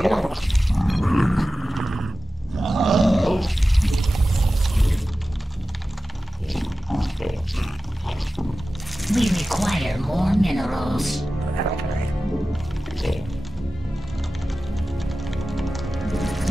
We require more minerals.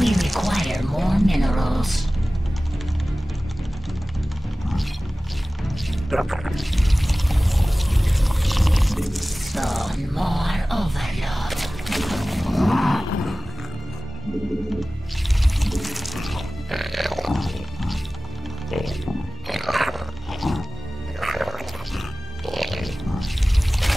We require more minerals.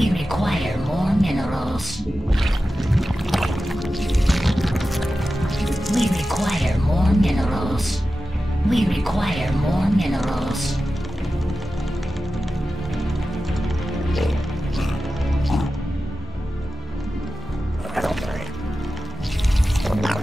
We require more minerals. We require more minerals. We require more minerals.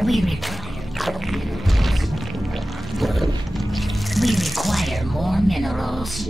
We require We require more minerals.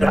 We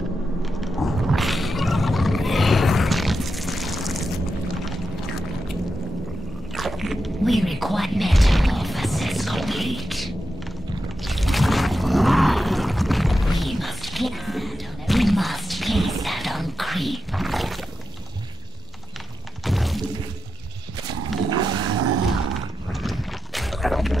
We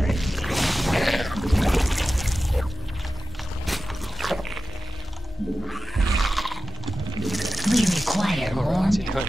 require more What's he doing?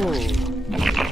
Ooh.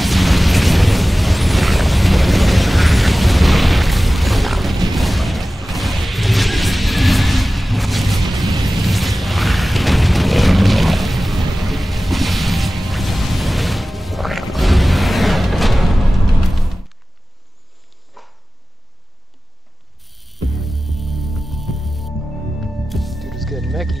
Mickey.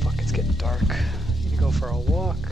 Fuck, it's getting dark. I need to go for a walk.